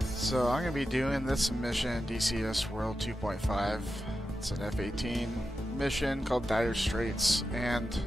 So I'm going to be doing this mission DCS World 2.5. It's an F-18 mission called Dire Straits and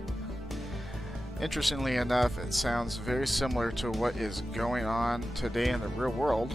interestingly enough it sounds very similar to what is going on today in the real world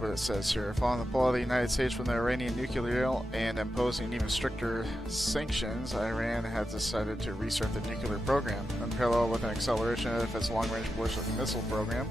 what it says here. Following the pull of the United States from the Iranian nuclear deal and imposing even stricter sanctions, Iran has decided to restart the nuclear program, in parallel with an acceleration of its long-range ballistic missile program.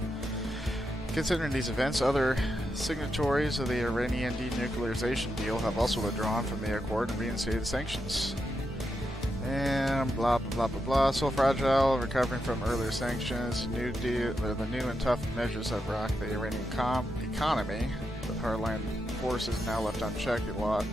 Considering these events, other signatories of the Iranian denuclearization deal have also withdrawn from the accord and reinstated sanctions. And blah blah blah blah blah. So fragile, recovering from earlier sanctions. New deal, the new and tough measures have rocked the Iranian economy. The hardline forces now left unchecked.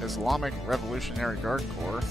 Islamic Revolutionary Guard Corps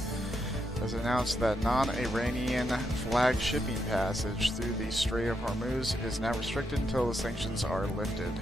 has announced that non-Iranian flag shipping passage through the Strait of Hormuz is now restricted until the sanctions are lifted.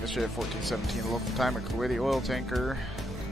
Yesterday at 1417 local time, a Kuwaiti oil tanker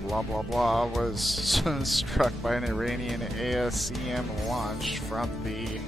blah blah blah was struck by an Iranian ASCM launch from the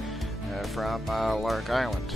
uh, from uh, Lark Island.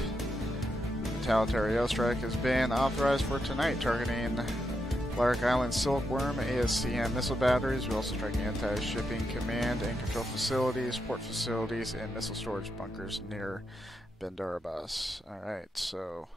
Retaliatory airstrike has been authorized for tonight, targeting Lark Island Silkworm ASCM missile batteries. We're also striking anti-shipping command and control facilities, port facilities, and missile storage bunkers near Bandar Abbas. All right, so.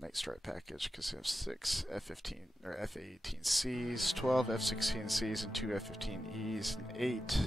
Night Strike package consists six F-15 or F-18Cs, 12 F-16Cs, and two F-15Es, and eight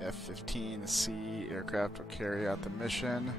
F-15C aircraft will carry out the mission.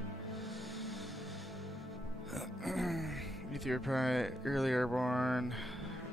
Ethiopia early airborne,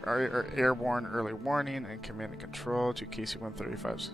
airborne early warning and command and control to KC-135s.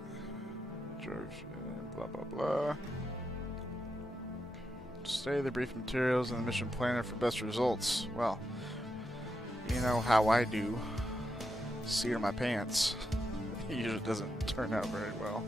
Blah blah blah. Study the brief materials and the mission planner for best results. Well, you know how I do. Seat of my pants. it usually doesn't turn out very well.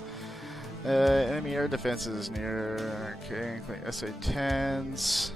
Uh, enemy air defenses near okay, SA-10s,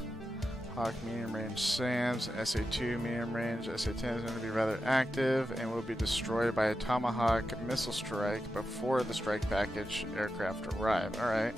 Hawk medium range SAMs, SA-2 medium range. SA-10 is going to be rather active and will be destroyed by a Tomahawk missile strike before the strike package aircraft arrive. Alright.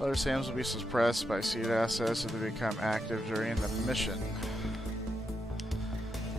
Other SAMs will be suppressed by SEAD assets if they become active during the mission.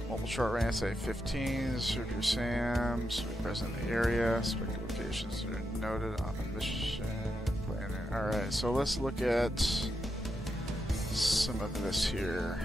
Mobile short range SA-15s, serve your SAMs, be present in the area, specific locations are noted on the mission. Alright, so let's look at some of this here.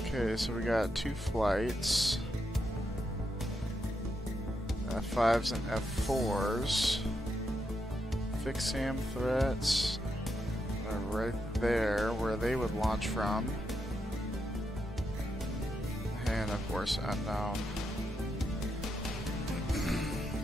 Okay, so we got two flights. F5s and F4s. Fixed SAM threats are right there where they would launch from. And of course unknown.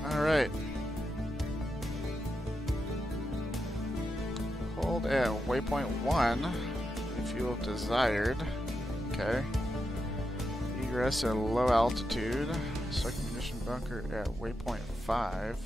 Alright. At waypoint 1 refuel desired. Okay. Egress at low altitude. Second bunker at waypoint 5.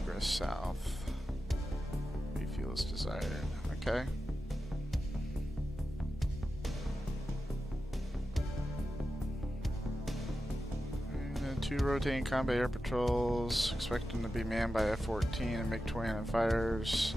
Egress south. Refuel is desired. Okay. Two rotating combat air patrols. Expect them to be manned by F-14 and MiG-29 and fighters.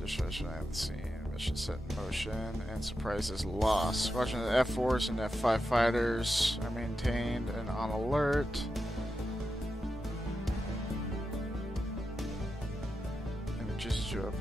Destruction at the scene mission set in motion, and surprises lost. Watching the F-4s and F-5 fighters are maintained and on alert.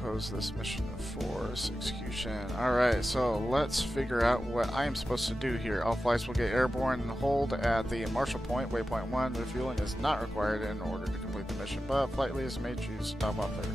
Oppose this mission force execution. Alright, so let's figure out what I am supposed to do here. All flights will get airborne and hold at the Marshall Point, waypoint 1. Refueling is not required in order to complete the mission, but flight leaders may choose to stop off there.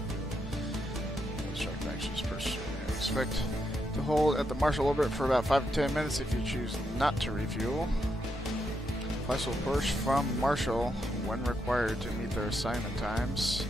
Expect to hold at the Marshall orbit for about 5 to 10 minutes if you choose not to refuel. Flights will push from Marshall when required to meet their assignment times.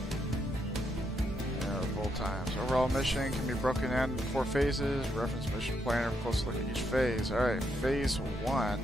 Full times. Overall mission can be broken down into four phases. Reference mission planner, close look at each phase. Alright, phase one.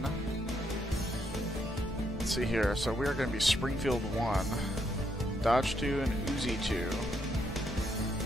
Let's see here. So we are going to be Springfield 1, Dodge 2, and Uzi 2.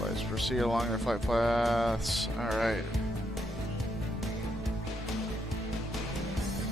Let's proceed along their flight paths. Alright.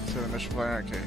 So the mission plan, okay.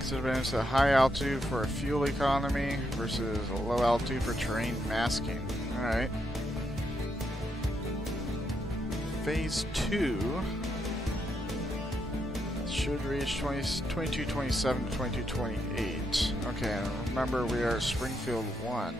Disadvantage to high altitude for a fuel economy versus a low altitude for terrain masking. Alright. Phase 2 should reach 20, 2227 to 2228. Okay, remember we are Springfield 1.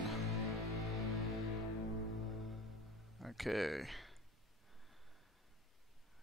Okay.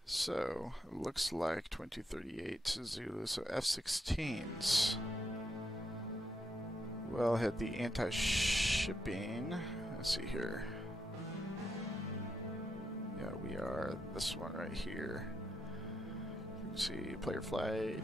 So, it looks like 2238 Zulu, so F-16s will hit the anti-shipping. Let's see here. Yeah, we are this one right here. Let's see, player flight.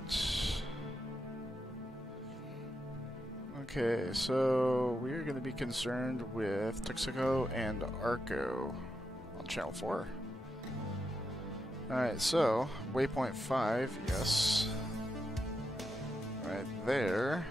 Okay, so we're going to be concerned with Texaco and Arco on Channel 4. Alright, so, waypoint 5, yes. Right there.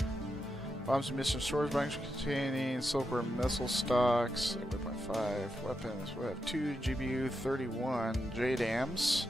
Bombs and mission storage bunks containing Silkworm missile stocks. Waypoint 5, weapons. We have two GBU 31 JDAMs.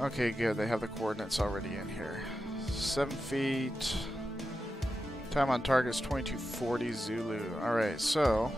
Okay, good. They have the coordinates already in here. 7 feet. Time on target is 2240 Zulu. Alright, so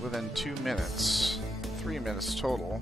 within two minutes. Three minutes total.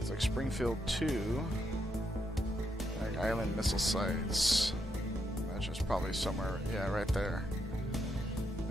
It's like Springfield 2. Island missile sites. That's just probably somewhere, yeah, right there.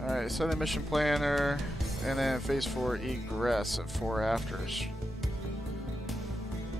Alright, so the mission planner, and then phase 4 egress at 4 afters.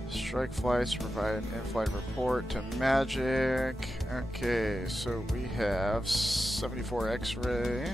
Strike flights provide an in-flight report to Magic. Okay, so we have 74 X-ray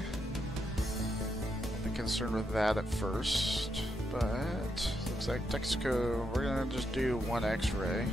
concerned with that at first, but looks like Texaco, we're gonna just do one x-ray.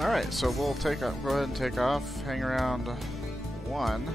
Alright, so we'll take go ahead and take off, hang around one.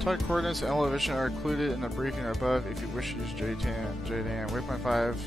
Target coordinates and elevation are included in the briefing above if you wish to use JDAM. JDAM waypoint 5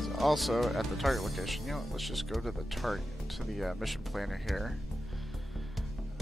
is also at the target location. You know, let's just go to the target to the uh, mission planner here.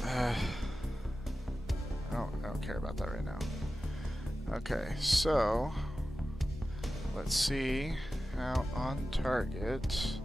Uh, I, don't, I don't care about that right now. Okay, so let's see how on target.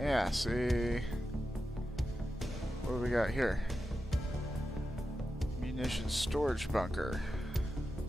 Yeah, see what do we got here? Munition storage bunker.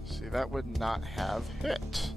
See, that would not have hit.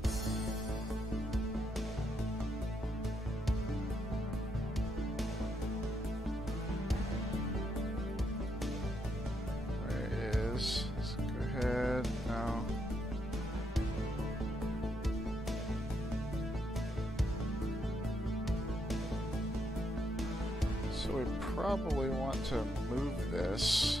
To move this.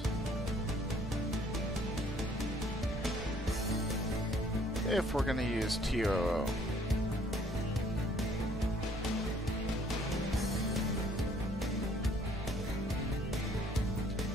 If we're going to use TOO.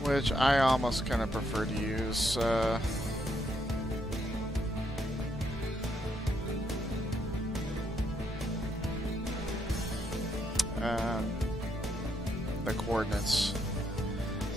Which I almost kind of prefer to use. Uh,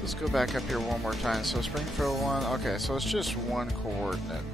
Let's go back up here one more time. So Springfield 1, okay, so it's just one coordinate.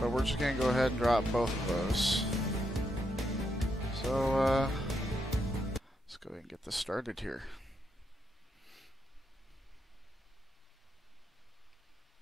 But we're just going to go ahead and drop both of those. So, uh, let's go ahead and get this started here.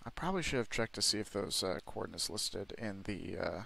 I probably should have checked to see if those uh, coordinates listed in the uh,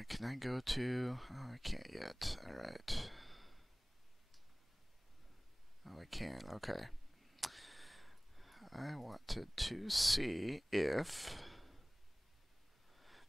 Uh, can I go to... Oh, I can't yet. Alright. Oh, I can. Okay. I wanted to see if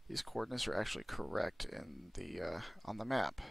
these coordinates are actually correct in the uh, on the map.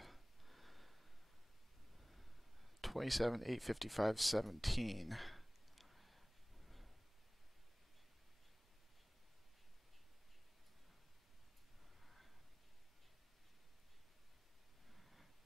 27, 855, 17.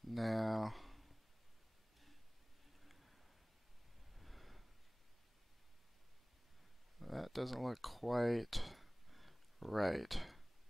Now, that doesn't look quite right.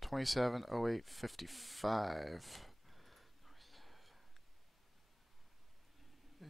270855.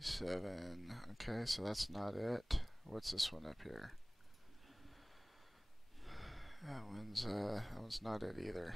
Seven. Okay, so that's not it. What's this one up here? That one's uh, that one's not it either.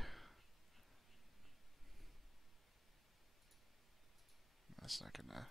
That's not gonna.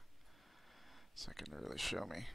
It's not gonna really show me.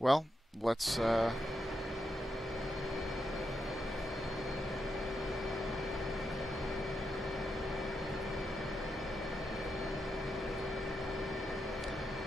Well, let's. Uh,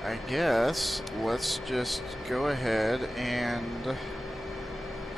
I guess let's just go ahead and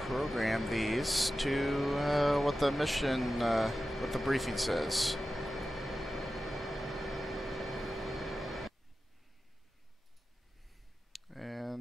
program these to uh, what the mission, uh, what the briefing says.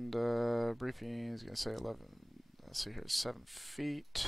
And uh, briefing is going to say 11, let's see here, 7 feet.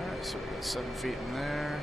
Alright, so we got 7 feet in there.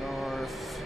north.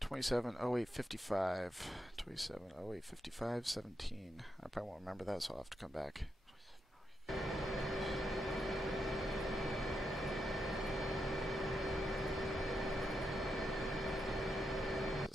270855. 270855 17. I probably won't remember that, so I'll have to come back.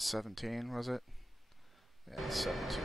Seventeen was it? Yeah, seventeen.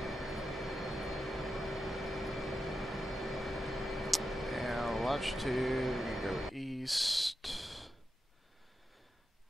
And longitude, we can go east.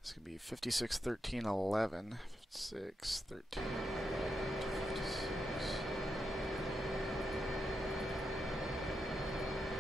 It's going to be 56, 13, 11. 56, 13, 11, 56.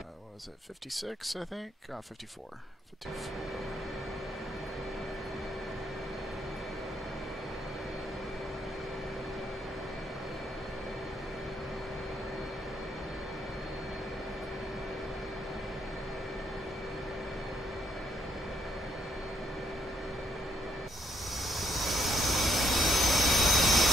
Uh, what was it? 56, I think? Oh, 54. 54.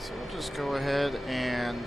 So we'll just go ahead and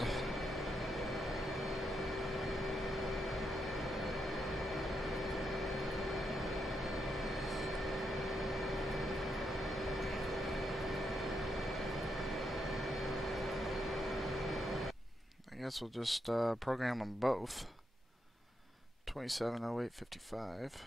I guess we'll just uh, program them both. 270855.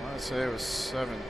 I want to say it was 17.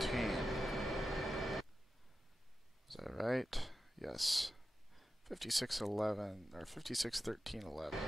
Is that right? Yes. 5611, or 561311.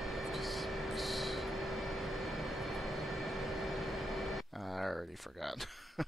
I already forgot.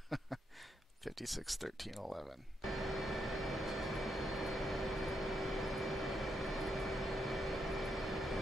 561311.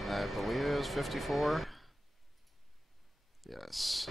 And I believe it was 54. Yes.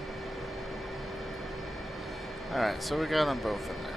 Alright, so we got them both in there.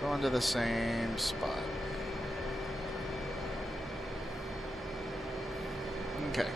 Going to the same spot. Okay.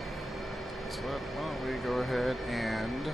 So why don't we go ahead and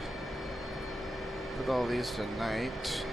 put all these to night.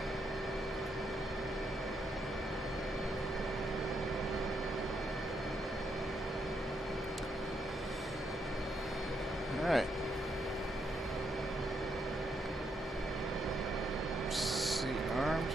Alright. Seat armed.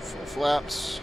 Full flaps.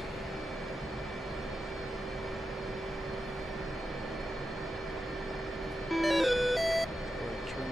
Turn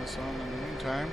this on in the meantime.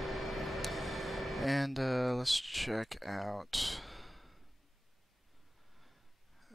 And uh, let's check out.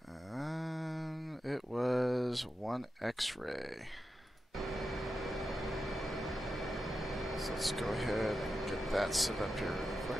Um, it was one X-ray. So let's go ahead that set up here real quick.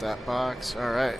That box, all right.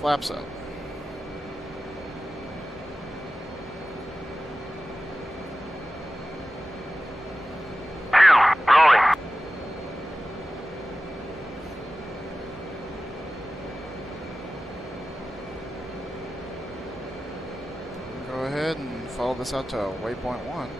Flaps up. This out to waypoint 1.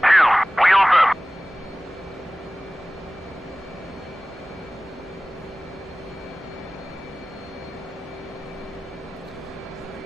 Two, wheels up.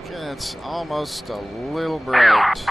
Again, it's almost a little bright.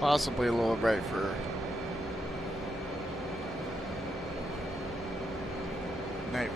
Possibly a little bright for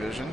vision.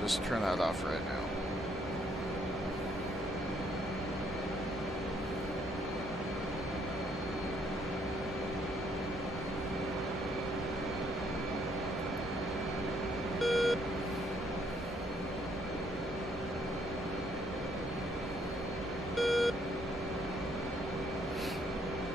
Let's just turn that off right now.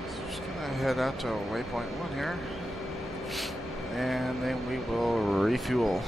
So just gonna head out to waypoint one here, and then we will refuel.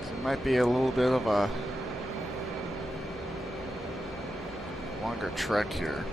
'Cause It might be a little bit of a longer trek here.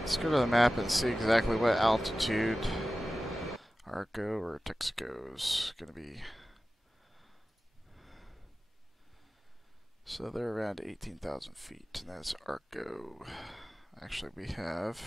Let's go to the map and see exactly what altitude Arco or Texaco is gonna be. So they're around 18,000 feet, and that's Arco. Actually, we have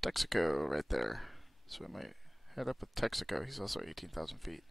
Texaco right there. So we might head up with Texaco. He's also 18,000 feet.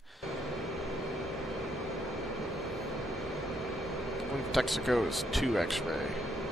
Believe Texaco is 2 X-ray.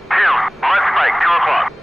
Two, let's spike, two o'clock.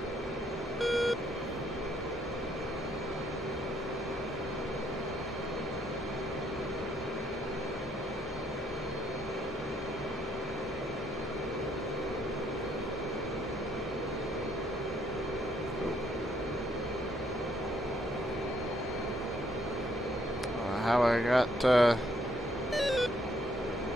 How I got uh,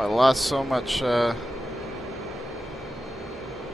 I lost so much uh,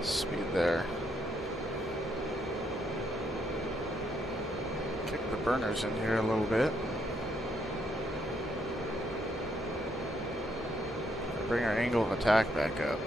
speed there. Kick the burners in here a little bit. Bring our angle of attack back up.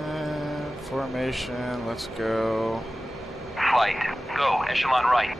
Uh, formation, let's go. Flight. Go. Echelon right.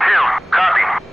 Two, copy.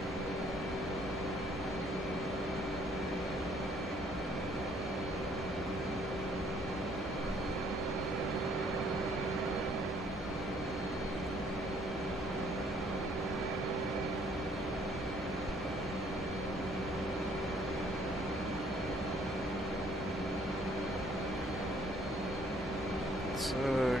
So,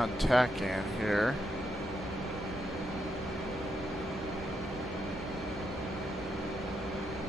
gonna try and tack in here.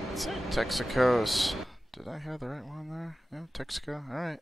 Let's Texaco's. Did I have the right one there? Yeah, Texaco. Alright.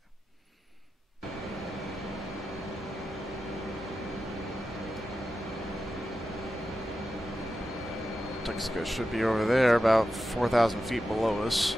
Texaco should be over there, about 4,000 feet below us.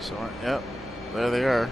So, yep, there they are.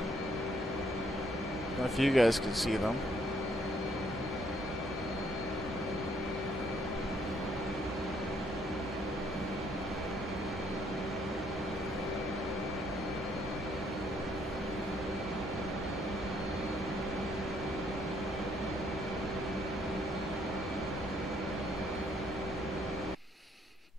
Don't if you guys can see them.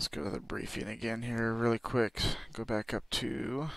Let's go to the again here really quick. Go back up to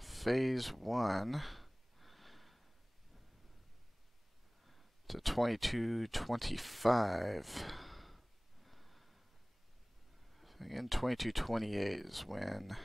phase one. to 2225. Again, 2228 is when.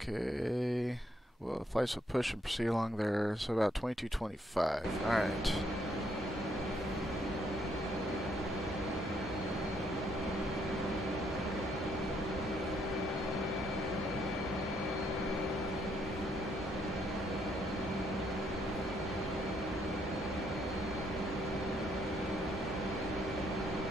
Okay. Well, the flights will push and proceed along there, so about 2225. Alright.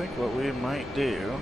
think what we might do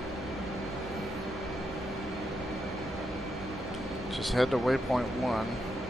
just head to waypoint one.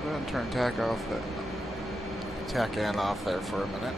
And turn tack off that tack and off there for a minute.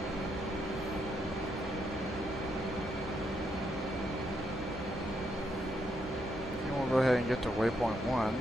We'll go ahead and get to waypoint one.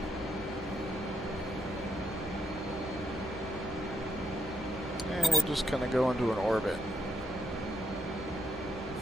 And we'll just kind of go into an orbit.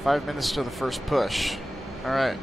Five minutes to the first push. Alright.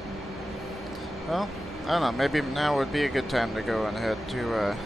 Well, I don't know, maybe now would be a good time to go and head to uh,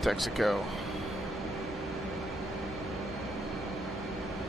Texaco.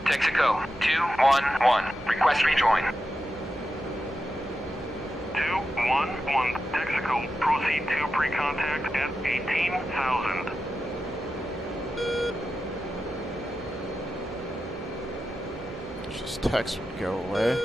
Texaco 211. Request rejoin. 211 Texaco. Proceed to pre-contact at 18,000. Just text would go away.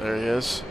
There he is.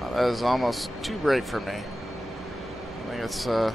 Oh, that is almost too bright for me. I think it's uh,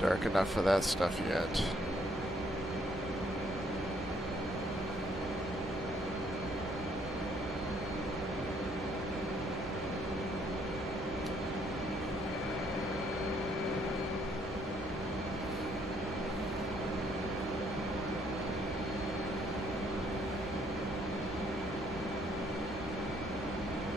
dark enough for that stuff yet.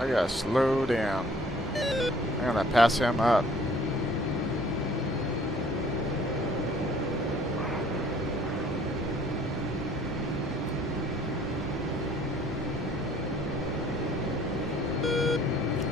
Oh, Slow down. I'm gonna pass him up.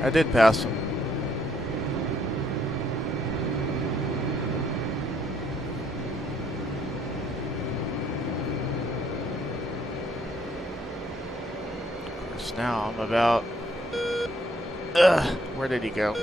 I did pass him. Now I'm about. Ugh, where did he go?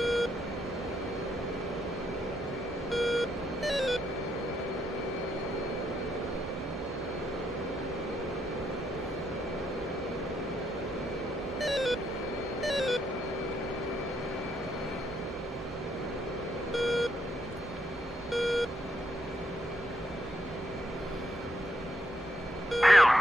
Two.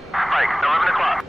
Spike. 11 o'clock.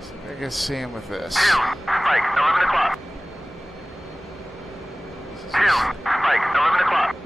See I can see him with this. Two. Spike. 11 o'clock. Two. Spike. 11 o'clock.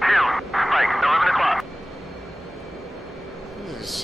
Two. Spike. 11 o'clock.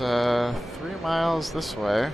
Uh, three miles this way.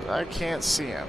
But I can't see him.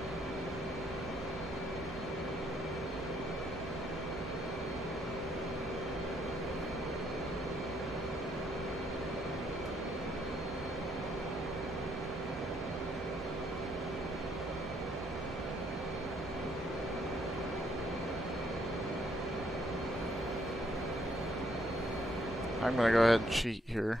Gonna go ahead and cheat here.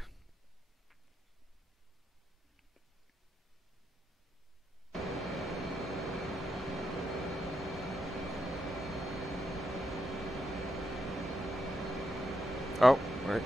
Oh, wait.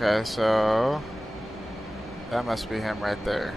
Okay, so that must be him right there.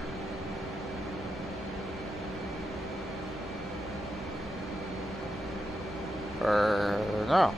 Or no.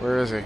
Where is he?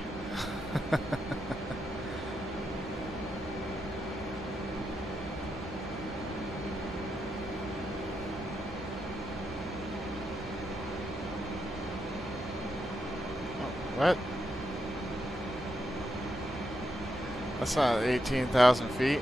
That's not 18,000 feet.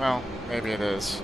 Well, maybe it is.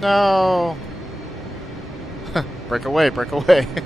No. Break away, break away.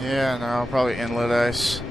yeah, no, probably inlet ice.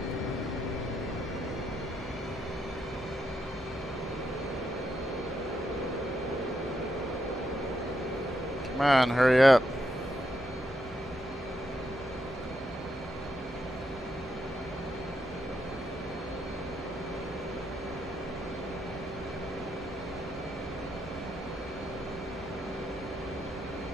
Come on, hurry up.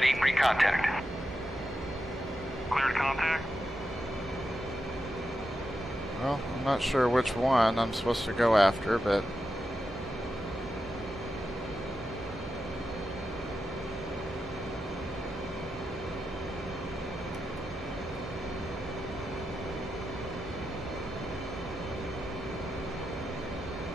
Ready, pre-contact. Cleared contact. Well, I'm not sure which one I'm supposed to go after, but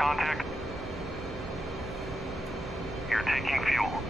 Contact. You're taking fuel.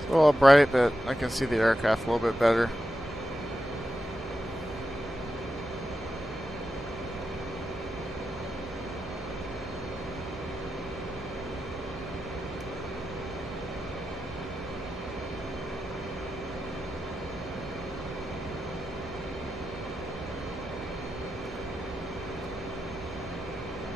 it's a little bright, but I can see the aircraft a little bit better.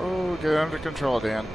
Oh, get under control, Dan.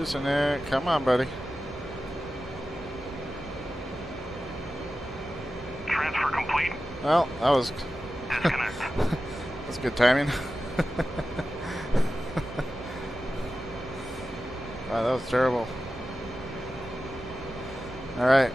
Losing it. Eh, come on, buddy. Transfer complete. Well, that was Disconnect. that's good timing. wow, that was terrible. All right.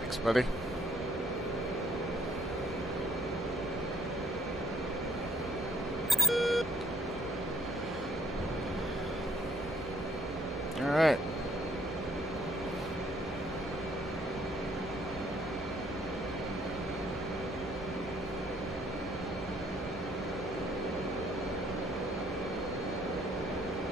Thanks, buddy. All right.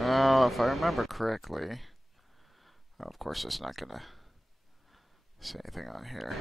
Oh, if I remember correctly. Of course, it's not gonna say anything on here.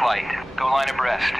Flight. Go line abreast.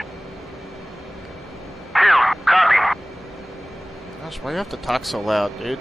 Two. Copy. Gosh, why do you have to talk so loud, dude?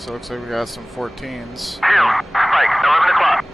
so it looks like we got some 14s. Two, spike, 11 o'clock.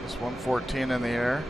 There's 114 in the air.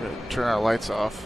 Good. Turn our lights off.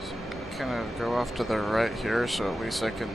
So kind of go off to the right here, so at least I can.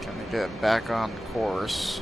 Kind of get back on course.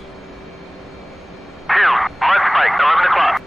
Two, mud spike, 11 o'clock.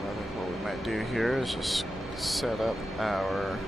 I think what we might do here is just set up our.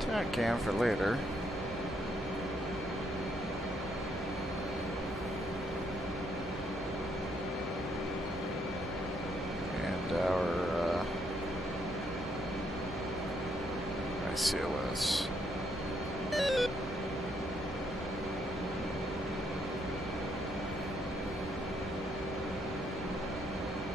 TACAN for later.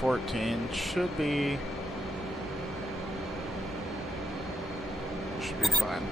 14 should be should be fine.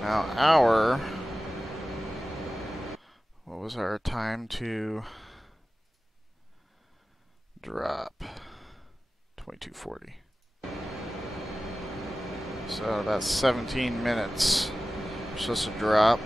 Now our what was our time to drop 2240. So that's 17 minutes. Just a drop.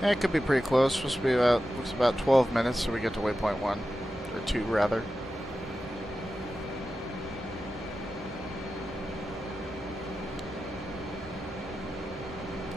Yeah, it could be pretty close. Supposed to be about looks about 12 minutes, so we get to waypoint one or two rather.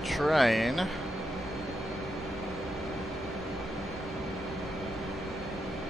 Train.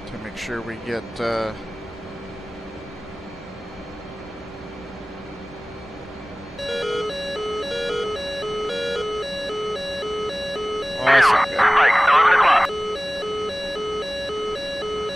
To make sure we get uh, Well, that's Two, not good. spike, 11 o'clock.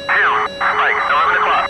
Two, spike, 11 o'clock.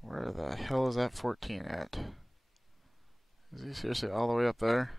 Where the hell is that 14 at? Is he seriously all the way up there?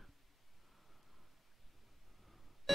I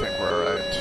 think we're alright.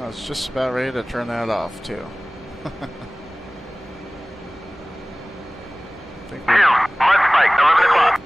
I was just about ready to turn that off too. I think Two, we, mud spike, 11 o'clock.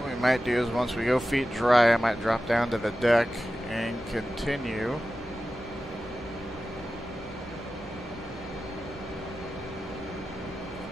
what we might do is once we go feet dry, I might drop down to the deck and continue.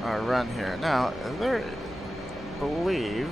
Our run here. Now, there, I believe.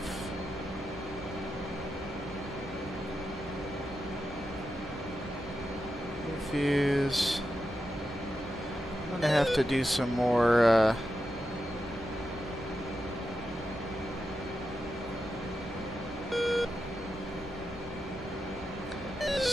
Refuse. I'm gonna have to do some more. Uh,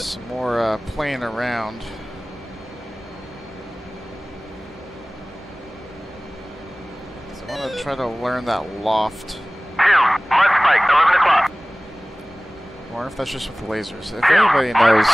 some more uh, playing around. So I want to try to learn that loft. I wonder if that's just with lasers. If anybody knows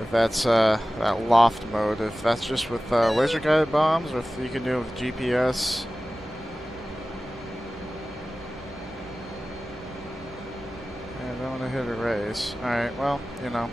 if that's uh, that loft mode, if that's just with uh, laser guided bombs, or if you can do it with GPS. Hit a race. Alright, well, you know.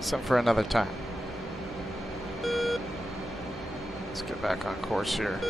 Something for another time. Let's get back on course here.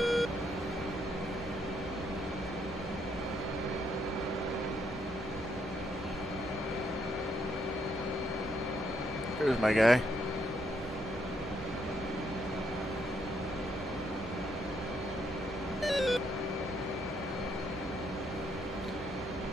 Here's my guy.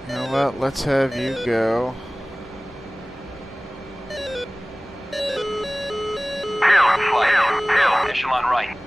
You know what? Let's have you go. Echelon right.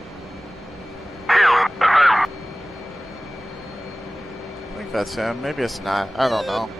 I think that's him. Maybe it's not. I don't know.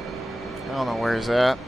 I don't know where he's at.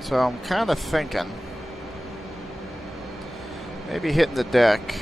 So I'm kind of thinking maybe hitting the deck.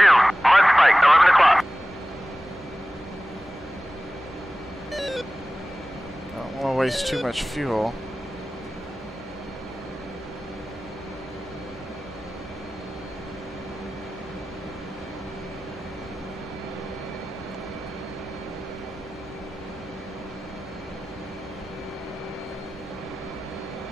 Two, mud spike, 11 o'clock. I don't want to waste too much fuel.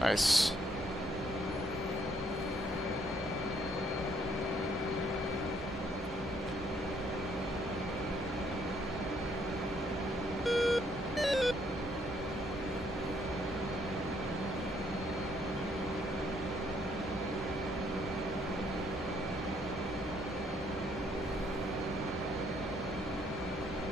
Nice.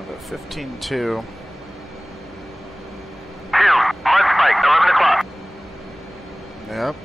About 15-2. Two, mud spike, 11 o'clock. Yep.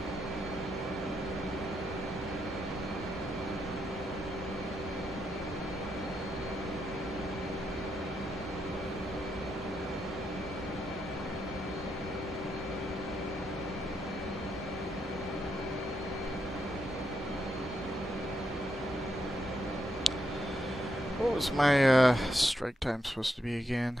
What was my uh, strike time supposed to be again?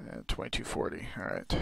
Uh, 2240. All right.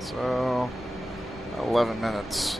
So, 11 minutes.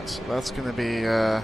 Alright, so that's going to be uh,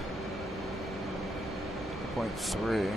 0.3.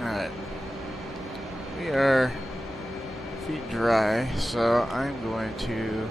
Alright. We are feet dry, so I'm going to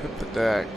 hit the deck.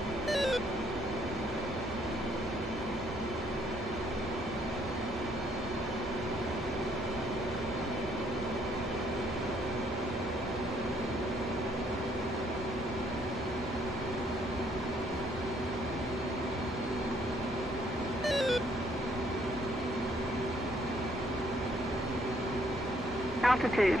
Altitude.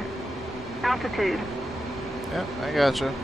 Altitude. Yeah, I gotcha.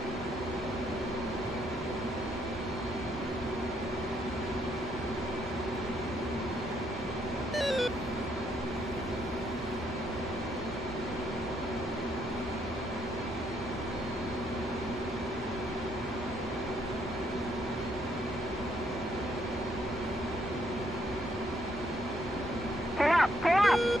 Up,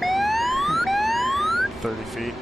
pull up. 30 feet.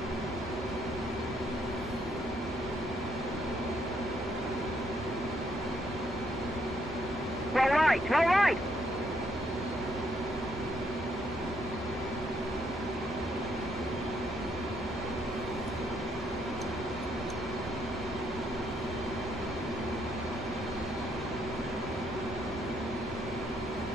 Roll right, roll right.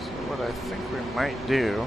So what I think we might do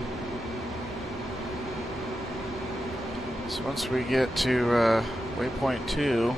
is once we get to uh, waypoint two,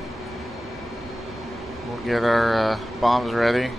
we'll get our uh, bombs ready.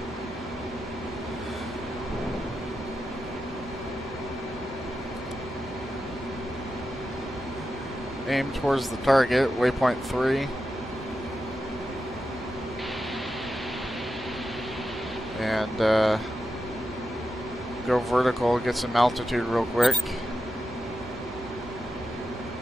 Aim towards the target, waypoint three. And uh, go vertical, get some altitude real quick.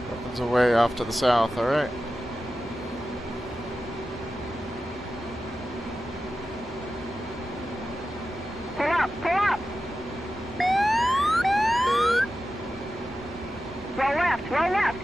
Weapons away off to the south, alright. Pull up, pull up. Roll left, roll left.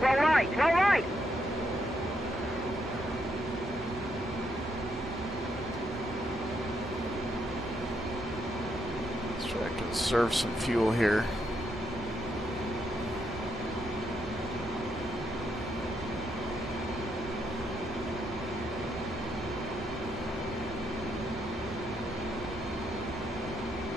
Roll right, roll right. Let's try to conserve some fuel here.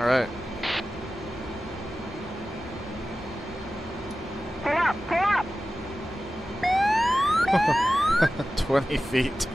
Alright. Pull up, pull up. 20 feet.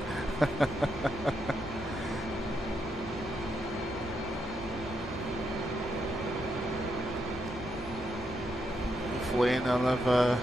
Hopefully none of uh,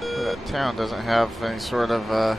that town doesn't have any sort of uh,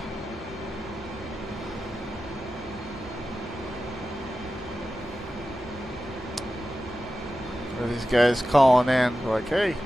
these guys calling in like, hey,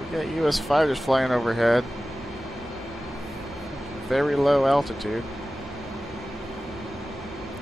we got U.S. fighters flying overhead. Very low altitude.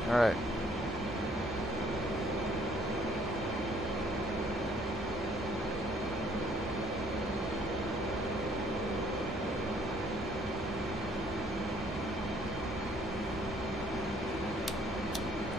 Alright.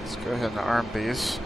Let's go ahead and arm these.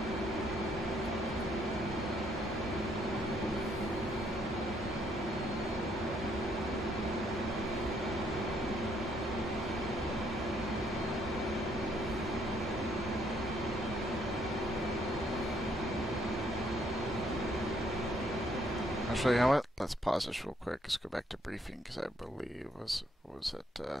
Actually, you know what? Let's pause this real quick. Let's go back to briefing because I believe was was it. Uh,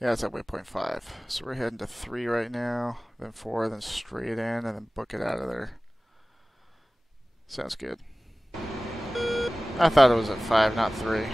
yeah, it's at waypoint five. So we're heading to three right now, then four, then straight in, and then book it out of there. Sounds good. I thought it was at five, not three.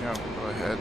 Yeah, we'll go ahead.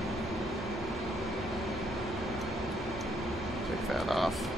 Take that off.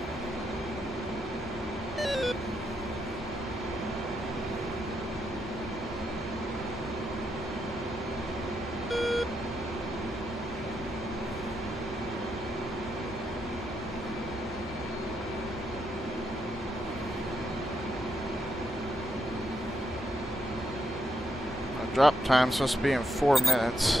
Our drop time's supposed to be in four minutes.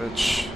Which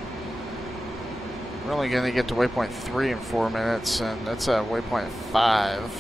we're only gonna get to waypoint three in four minutes, and that's at waypoint five.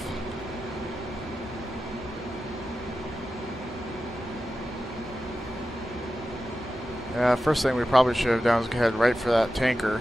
Yeah, first thing we probably should have done is head right for that tanker.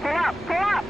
Pull up, pull up.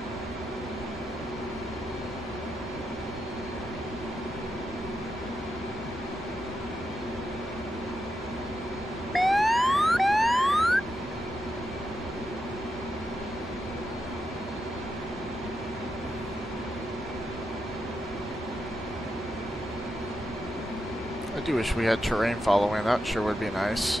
I do wish we had terrain following. That sure would be nice.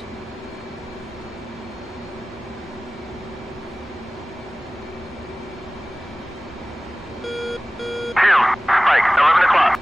Two, spike, 11 o'clock.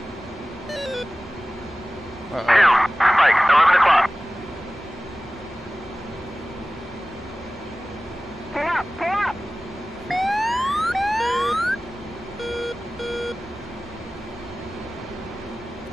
Two, Uh-oh. spike, 11 o'clock. Pull up, pull up.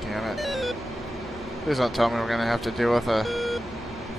Damn it. Please don't tell me we're gonna have to deal with a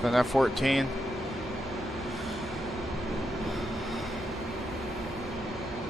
with an F-14.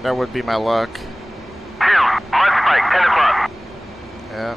That would be my luck. Two, mud spike, 10 o'clock. Yeah.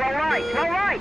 Roll right, roll right.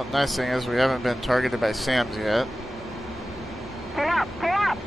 Well, nice thing is we haven't been targeted by SAMs yet. Pull up, pull up.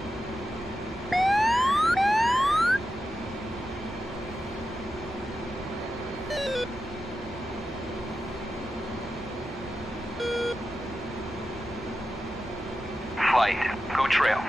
Flight. Go trail.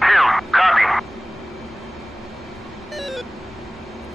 Two, copy.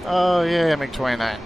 Oh yeah, MiG-29.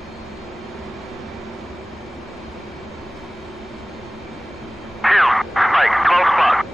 Two, spike, 12 o'clock.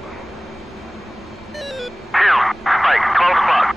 Two, spike, 12 o'clock.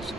Just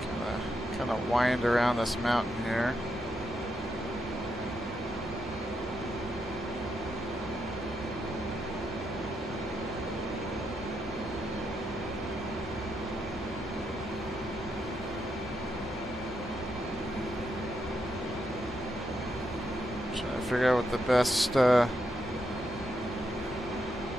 kind of wind around this mountain here. Trying to figure out what the best uh,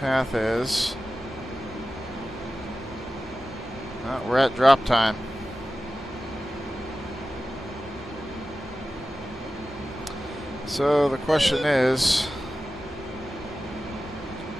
path is. Uh, we're at drop time. So the question is,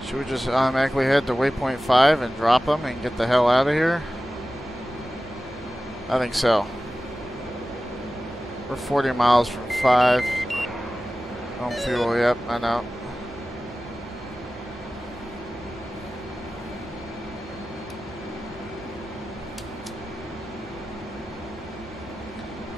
Should we just automatically head to waypoint 5 and drop them and get the hell out of here? I think so. We're 40 miles from 5. Home fuel, yep, I know.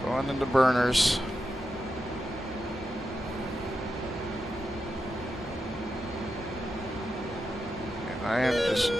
Going into burners. And I am just...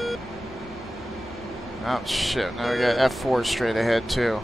Oh shit, now we got F4 straight ahead too.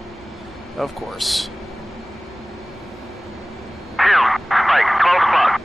Of course. Two, spike, 12 o'clock.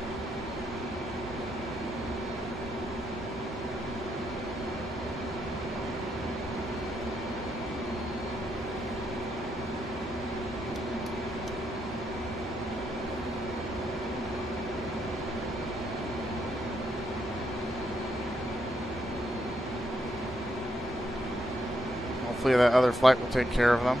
Hopefully that other flight will take care of them.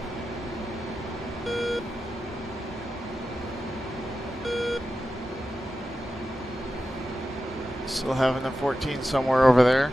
Still having the 14 somewhere over there.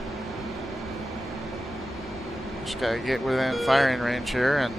Just gotta get within firing range here and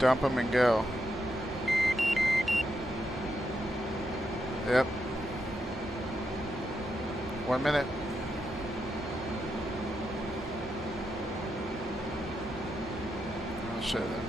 dump them and go. Yep. One minute.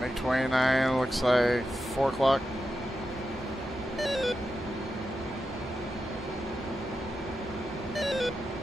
Oh MiG 29 looks like 4 o'clock.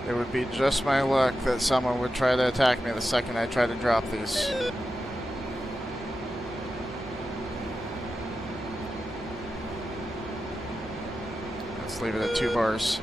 It would be just my luck that someone would try to attack me the second I try to drop these. Let's leave it at two bars.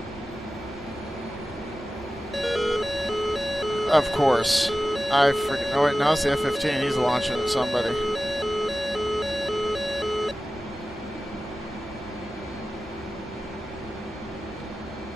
Of course. I freaking. No, oh, wait, now it's the F 15. He's launching at somebody.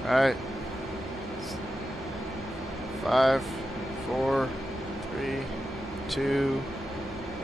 Alright. Five, four, three, two,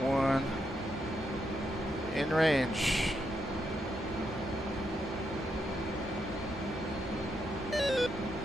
one. In range.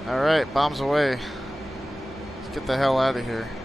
Alright, bombs away. Let's get the hell out of here.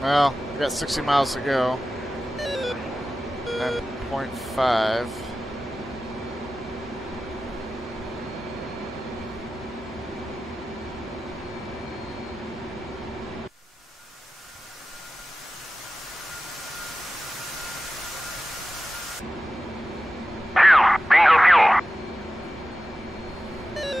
Well, I got 60 miles to go. And 0.5.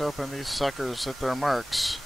hoping these suckers hit their marks.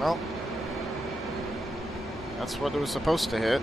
Well, that's what it was supposed to hit.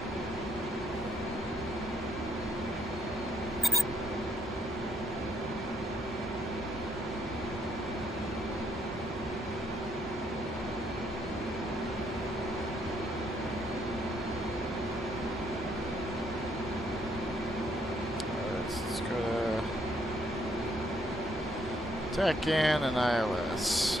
TACAN and ILS.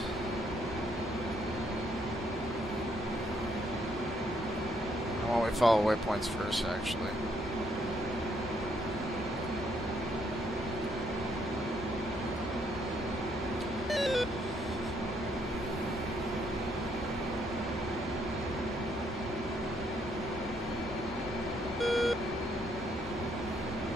Why don't we follow waypoints first, actually?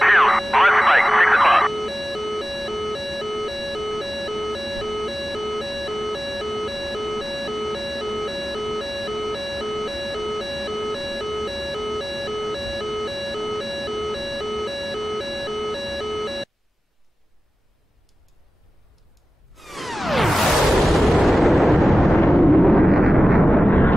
Two, on spike, 6 o'clock.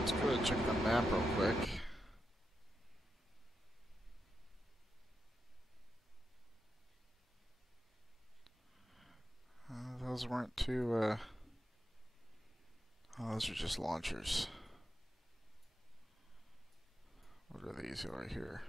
Let's go and check the map real quick. Uh, those weren't too, uh... Oh, those are just launchers. What are these right here?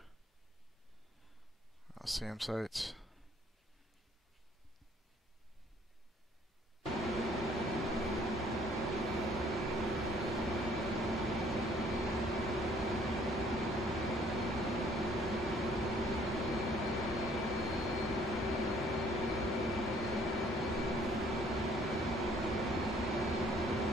Oh, SAM sites.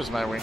Where's my wingman?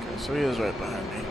Okay, so he is right behind me.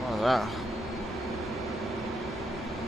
What that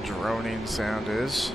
droning sound is.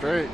Straight.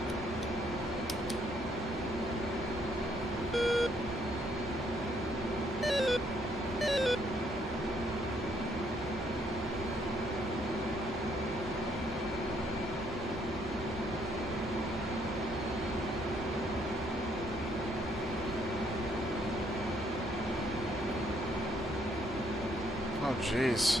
Oh jeez.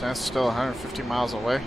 That's still 150 miles away.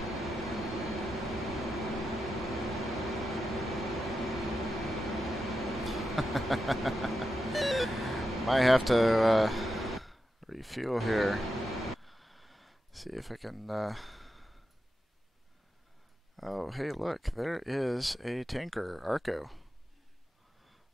Might have to uh, refuel here. See if I can. Uh... Oh, hey, look, there is a tanker, Arco.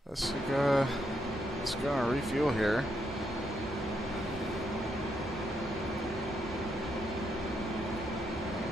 Let's go. Let's go and refuel here.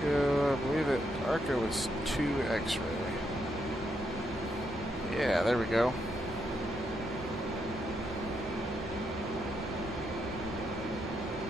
Go, I believe it. Arco was two X-ray. Yeah, there we go.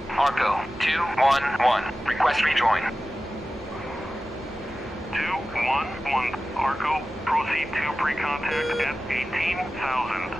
Arco 211. Request rejoin. 211 Arco, proceed to pre-contact at 18,000.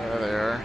There they are.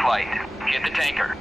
Flight. Get the tanker.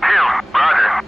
Two, roger.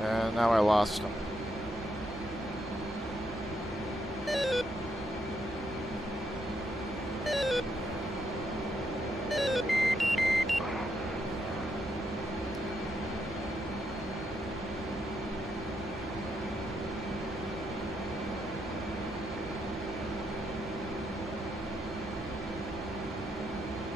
And now I lost them.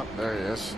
Oh, there he is.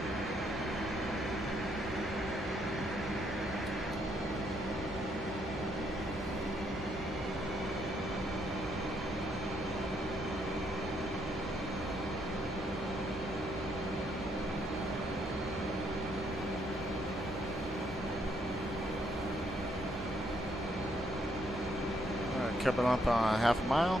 Uh, coming up on half a mile.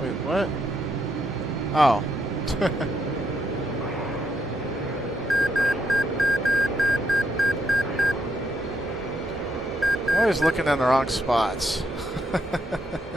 Wait, what? Oh. I'm always looking in the wrong spots.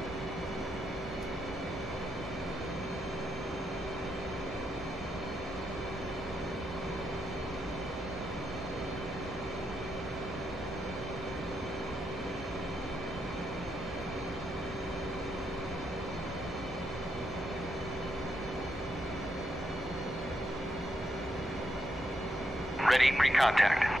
Ready pre-contact.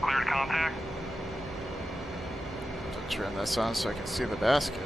Cleared contact. This on so I can see the basket.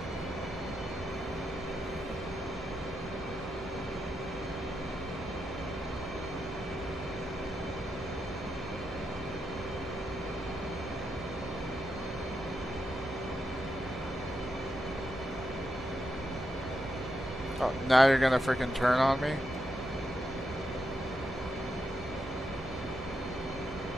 Oh, now you're gonna freaking turn on me?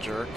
Jerk.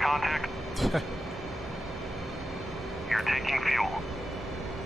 Contact. You're taking fuel.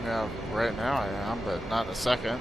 Yeah, right now I am, but not a second.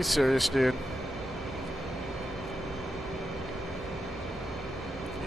You serious, dude?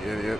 You idiot.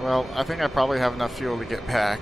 Well, I think I probably have enough fuel to get back.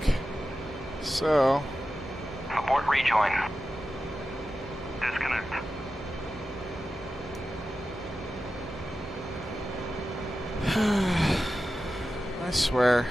So, Abort rejoin. Disconnect. I swear.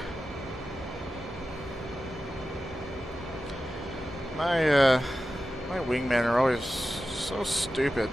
My, uh, my wingmen are always so stupid.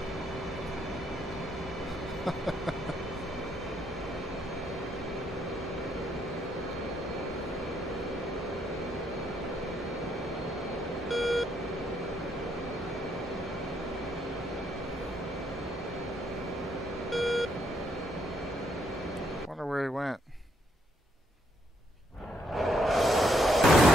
Wonder where he went.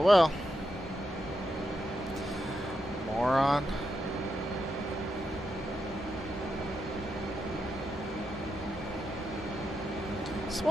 Oh well. Moron.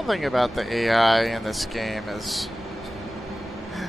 Thing about the AI in this game is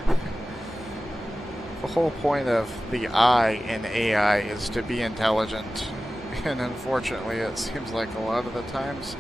the whole point of the I in AI is to be intelligent. And unfortunately, it seems like a lot of the times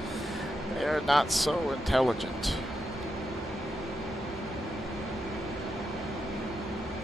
they are not so intelligent.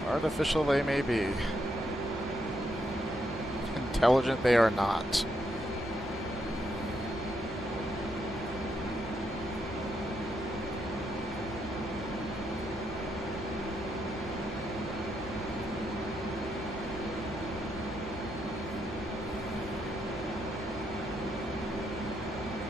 Artificial they may be. Intelligent they are not.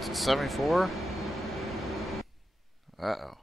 Is it 74? Uh-oh.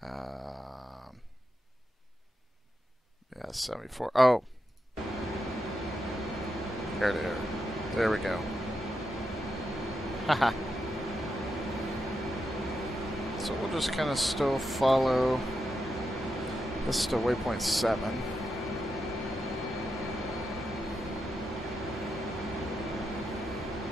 Um, yeah, 74. Oh. There, there. There we go. Haha. so we'll just kind of still follow this is to waypoint 7.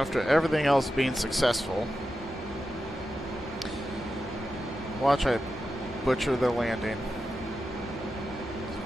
After everything else being successful, watch I butcher the landing.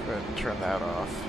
Go ahead and turn that off.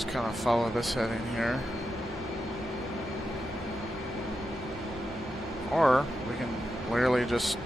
Just kind of follow this heading here. Or we can literally just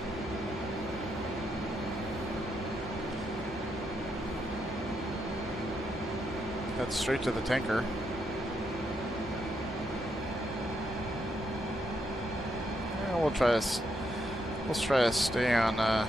head straight to the tanker. Yeah, we'll try to let's try to stay on uh,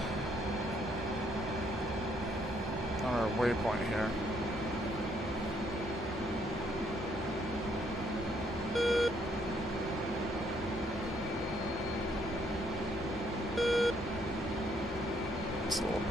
on our waypoint here.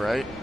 It's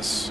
abraço.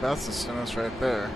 That's the Stennis right there.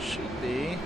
Should be. I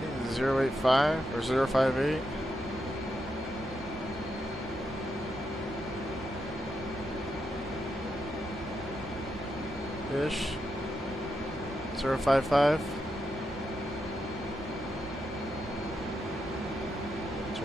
think it's 085 or 058. Ish. 055.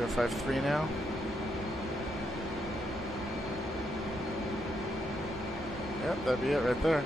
053 now. Yep, that'd be it right there.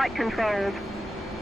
Flight controls.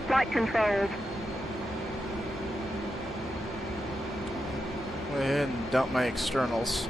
Flight controls. Go ahead and dump my externals.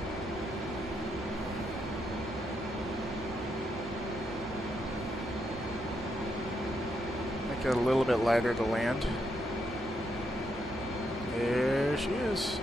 Make it a little bit lighter to land. There she is.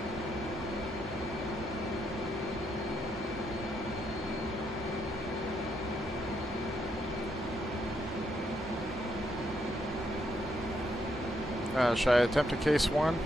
Uh, should I attempt a case one?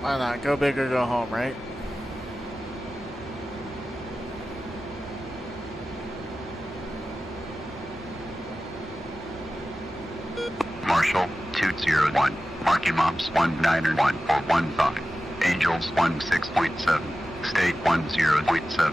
Why not? Go big or go home, right? Marshall 201. Marking Moms 191 or 15. Angels 16.7. State 10.7.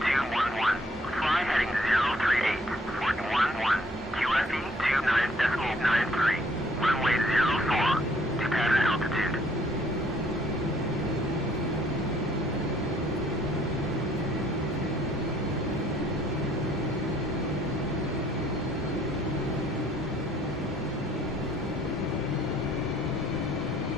Two one one. Fly heading zero three eight. Fort one one. QFE two nine decimal nine three. Runway zero four. To pattern altitude.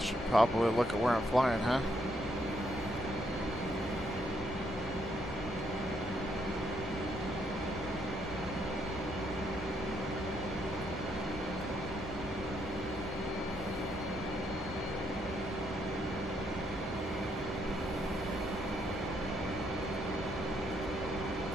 Should probably look at where I'm flying, huh?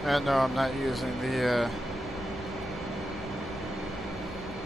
And no, I'm not using the uh,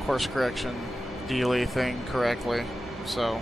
course correction dealy thing correctly, so.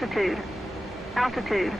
Altitude. Altitude.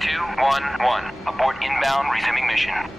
Two one one. Abort inbound. Resuming mission.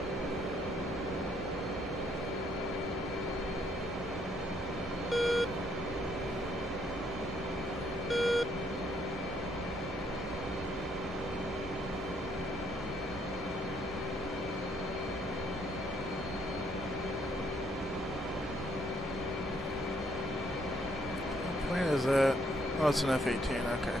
It's an F-18, okay.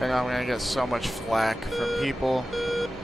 And I'm gonna get so much flack from people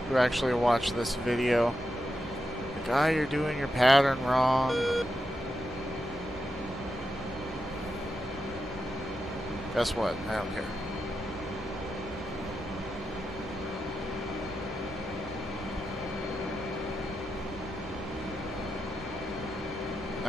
who actually watch this video. The guy, you're doing your pattern wrong. Guess what? I don't care.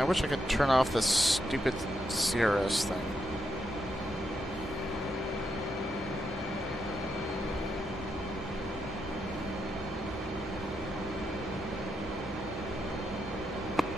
I wish I could turn off this stupid Cirrus thing.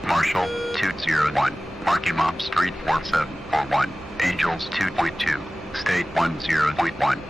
Marshall 201, Marky Mom Street 4741, Angels 2.2, State 10.1.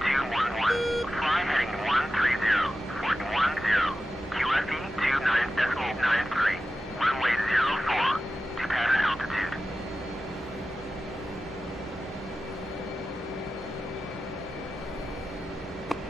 Two one one. Fly heading one three zero. Fort one zero. QFE two nine decimal nine three. Runway zero four. To pattern altitude.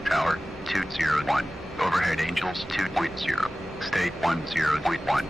Tower 201, Overhead Angels 2.0, State 10.1.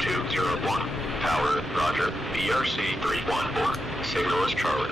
Two zero one. Tower Roger. BRC three one four. Signal is Charlie.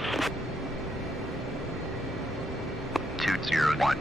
201.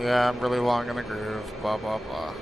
Yeah, Really long in the groove, blah blah blah.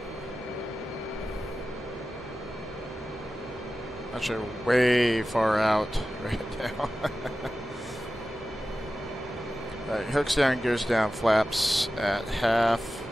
Actually, way far out right now. Alright, hooks down, goes down, flaps at half.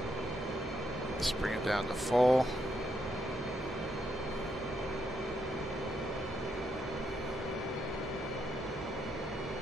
Let's bring it down to full.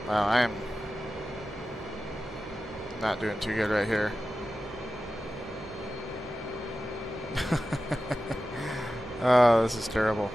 Wow, I am not doing too good right here. oh, this is terrible.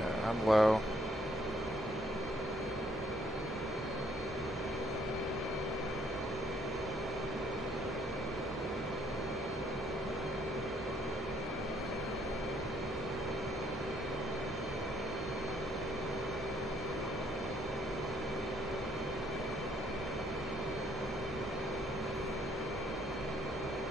Yeah, I'm low.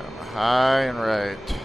I'm high and right.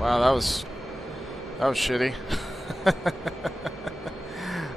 Wow, that was that was shitty.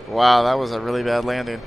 wow, that was a really bad landing.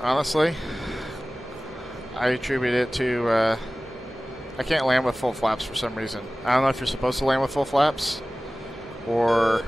Honestly, I attribute it to uh, I can't land with full flaps for some reason. I don't know if you're supposed to land with full flaps or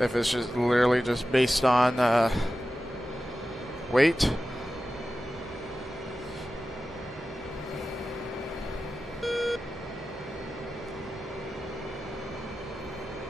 if it's just literally just based on uh, weight.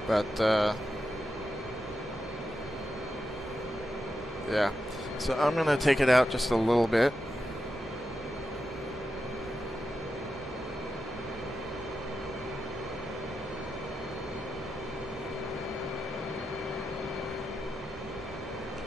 But uh, Yeah. So I'm going to take it out just a little bit.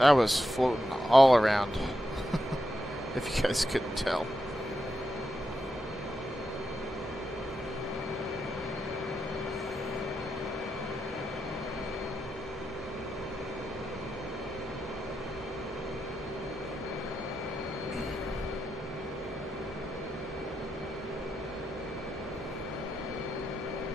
That was floating all around. if you guys couldn't tell.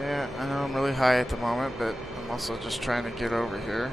Yeah, I know I'm really high at the moment, but I'm also just trying to get over here.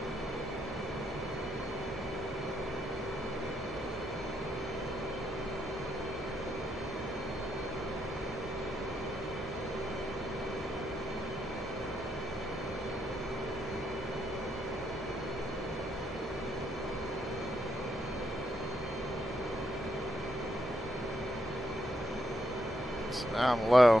So now I'm low.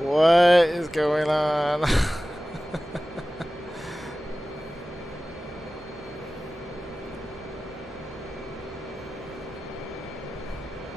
what is going on?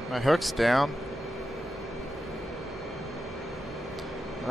My hook's down.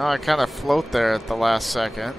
I kind of float there at the last second.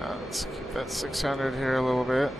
Uh, let's keep that 600 here a little bit.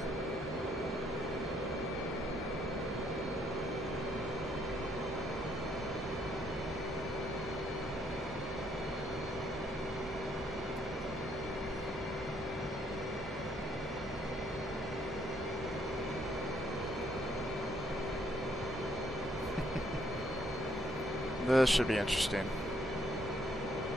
this should be interesting.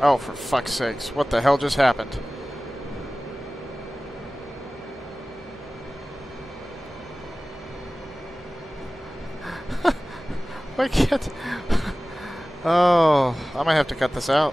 Oh, for fuck's sakes. What the hell just happened? Why can't... Oh, I might have to cut this out.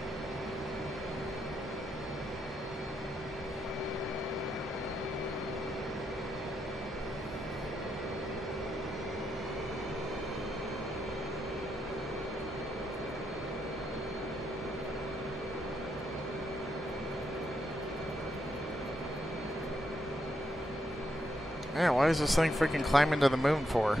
Man, why is this thing freaking climbing to the moon for?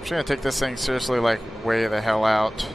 I'm gonna take this thing seriously, like, way the hell out.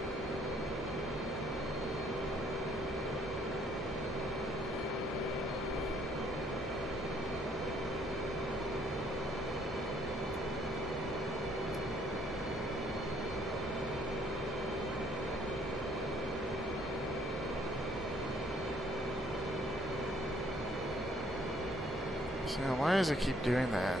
So why does it keep doing that?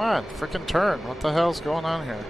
Come on, freaking turn. What the hell's going on here?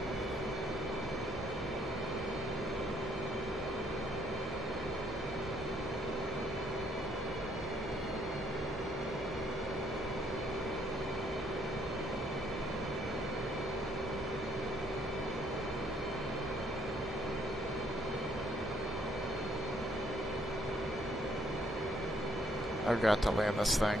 I've got to land this thing.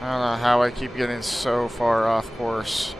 I don't know how I keep getting so far off course.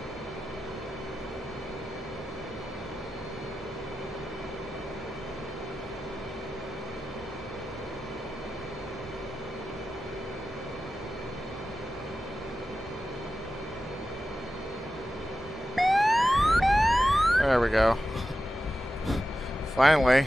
There we go. Finally.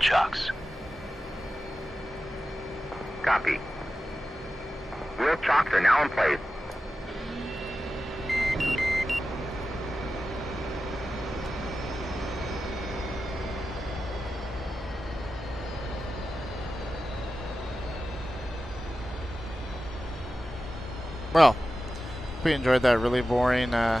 we enjoyed that really boring uh,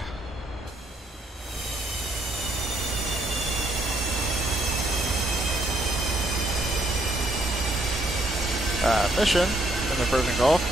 uh, mission in the Persian Gulf.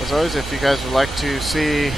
As always, if you guys would like to see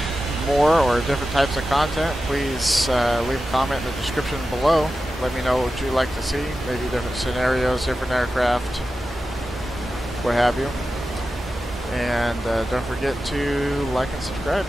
more or different types of content, please uh, leave a comment in the description below. Let me know what you'd like to see, maybe different scenarios, different aircraft, what have you. And uh, don't forget to like and subscribe.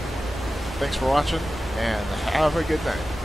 Thanks for watching. and have a good night.